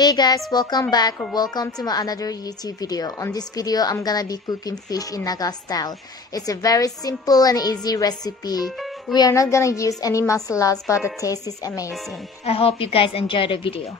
Hey guys, welcome back or welcome to my another YouTube video. On this video, I'm gonna be cooking fish in Naga style. It's a very simple and easy recipe. We are not gonna use any masalas but the taste is amazing. I hope you guys enjoy the video.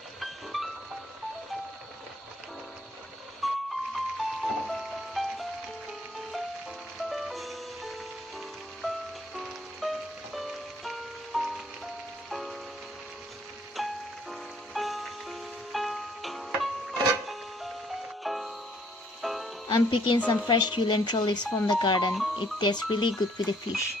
I'm picking some fresh cilantro leaves from the garden. It tastes really good with the fish.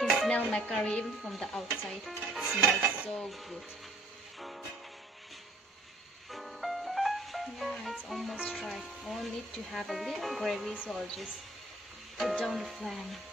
Can smell my curry even from the outside. It smells so good. Yeah, it's almost dry. It to have a little gravy, so I'll just put down the flame.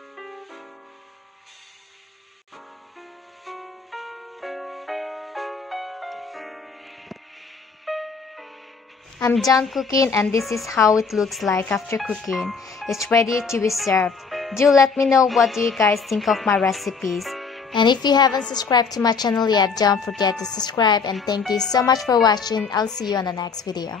I'm done cooking and this is how it looks like after cooking. It's ready to be served. Do let me know what do you guys think of my recipes. And if you haven't subscribed to my channel yet, don't forget to subscribe and thank you so much for watching. I'll see you on the next video.